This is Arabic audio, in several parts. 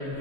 الأمل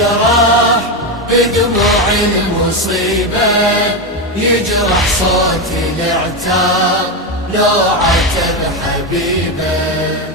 راح بدموع المصيبة يجرح صوت العتاب لو عتب حبيبه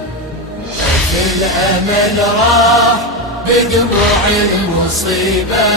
الأمل راح بدموع المصيبة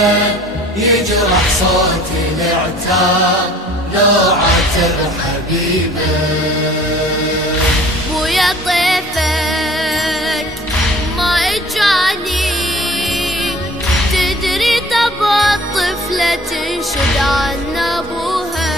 يجرح صوت العتاب لو عتب حبيبه ويا طيفك ما إجاني. تدري تبى الطفلة تنشد عن أبوها.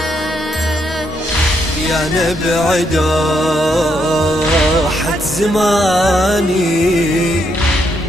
يا نبعد حد زماني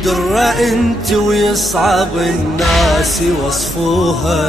درة انت ويصعب الناس يوصفوها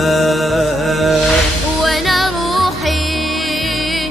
وأنا روحي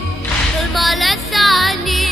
المال الثاني.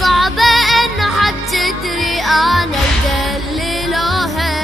صعبة ان حد تدري أنا دللوها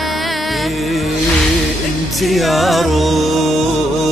انت يا روح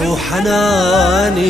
وحناني.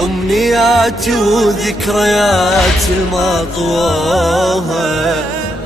أمنياتي وذكرياتي المطوها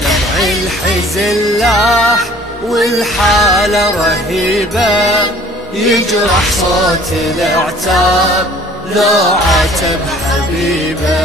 دمع الحزن لاح والحالة رهيبة. يجرح صوت العتاب لو عاتب حبيبة.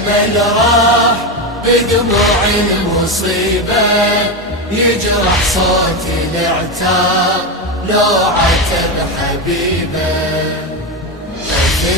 الأمل راح بدموع المصيبة. يجرح صوت العتاب لو عتب حبيبه.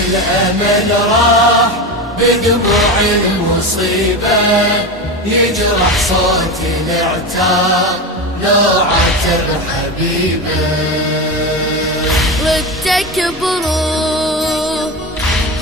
الأمل راح بدموع المصيبة. يجرح صوت العتاب لو عتب حبيبه. ردتك بروح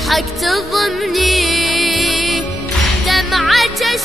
حق تضمني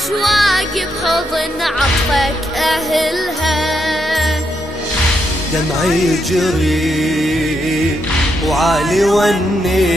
اشواق بحضن عطفك أهلها. دمعي يجري وعالي وني.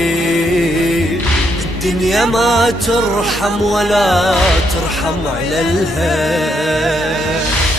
الدنيا ما ترحم ولا ترحم عللها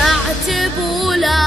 أعتب ولا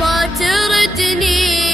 ما تردني.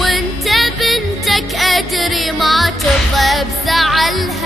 وانت بنتك أدري ما ترضى بزعلها.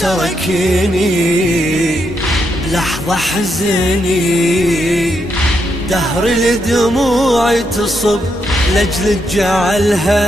تركيني. بلحظة حزني. دهر الدموع تصب لجل جعلها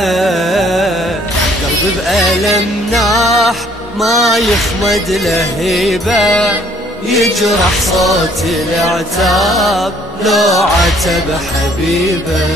قلبي بألم ناح ما يخمد لهيبة يجرح صوت العتاب لو عتب حبيبة.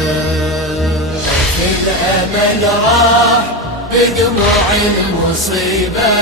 الأمل راح بدموع المصيبة.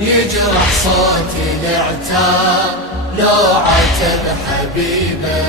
يجرح صوت العتاب لو عتب حبيبه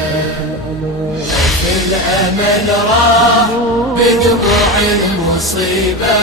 الأمل راح بدموع المصيبة.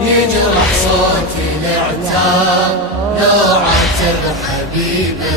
يجرح صوت العتاب لو عتب حبيبة.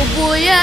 أبويا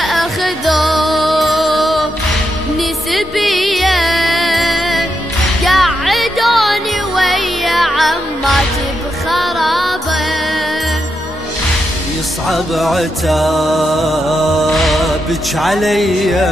يصعب عتابك عليا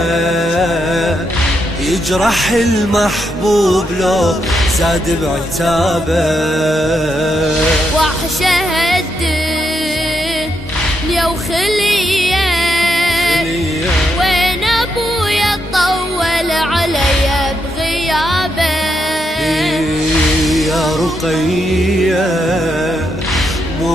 يجرح المحبوب لو زاد بعتابه. وحشه الدنيا وخلية. وين أبويا طول عليا بغيابه؟ يا رقية.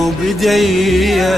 مو بدية.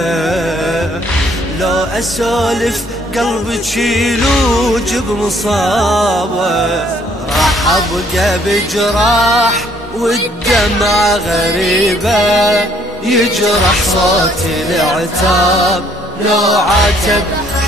لو أسولف قلبك يلوج بمصابة راح أبقى بجراح والدمع غريبة. يجرح صوت العتاب. لو عاتب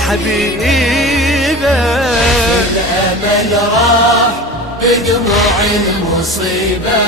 حبيبة. الأمل راح بدموع المصيبة.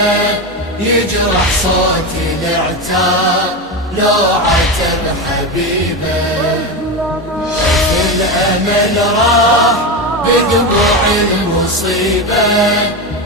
يجرح صوت العتاب. لو عتب حبيبة. الأمل راح بدموع المصيبة.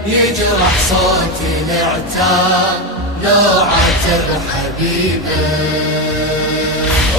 يجرح صوت العتاب لو عاتب حبيبة.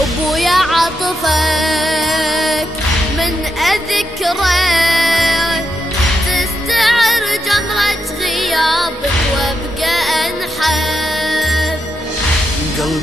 أبويا عطفك من اذكره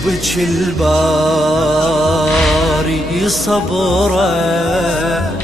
قلبك الباري صبره.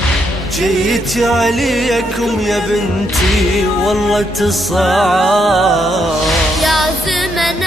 جيت عليكم يا بنتي والله تصعب يا زمن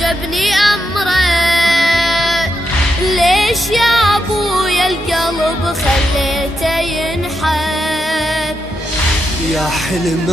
جبني أمره. ليش يا أبويا القلب خليته ينحب يا حلم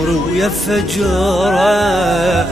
عمري ويا فجره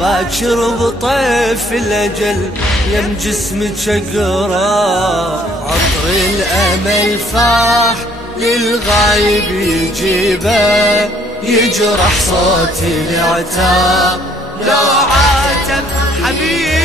باكر بطيف الأجل يم جسمك اقرا عطر الامل فاح للغايب يجيبه يجرح صوت العتاب لو عاتب حبيبه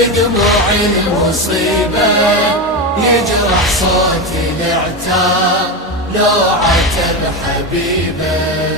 بدموع المصيبة يجرح صوت العتاب لو عتب حبيبه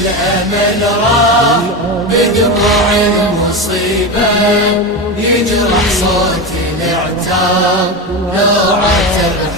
الأمل راح بدموع المصيبة يجرح صوت العتاب لو عتب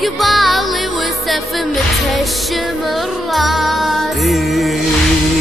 قبالي وسف متهشم الراس.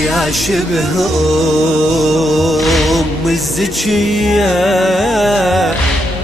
يا شبه أم الزكية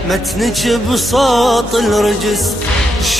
متنك بصوت الرجس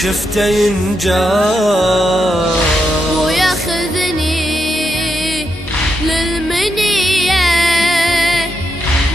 شفته ينجاز وياخذني للمنية.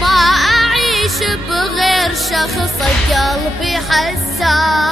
ما أعيش بغير شخص قلبي حساس.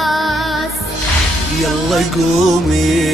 يلا قومي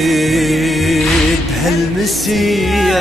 بهالمسية.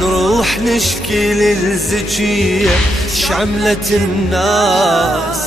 نروح نشكي للزكية شعملة الناس؟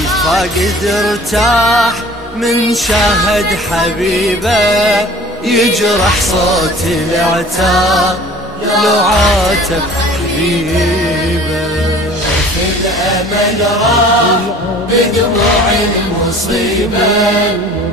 الفاقد ارتاح من شاهد حبيبه يجرح صوت العتاب لو عاتب حبيبه. الأمل راح بدموع المصيبة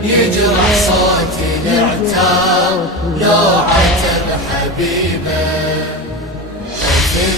يجرح صوت العتاب لو عتب حبيبه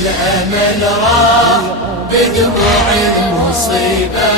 الأمل راح بدموع المصيبة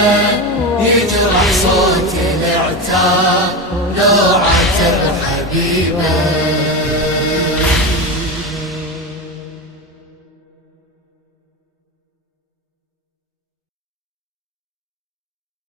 يجرح صوت العتاب لو عتب حبيبه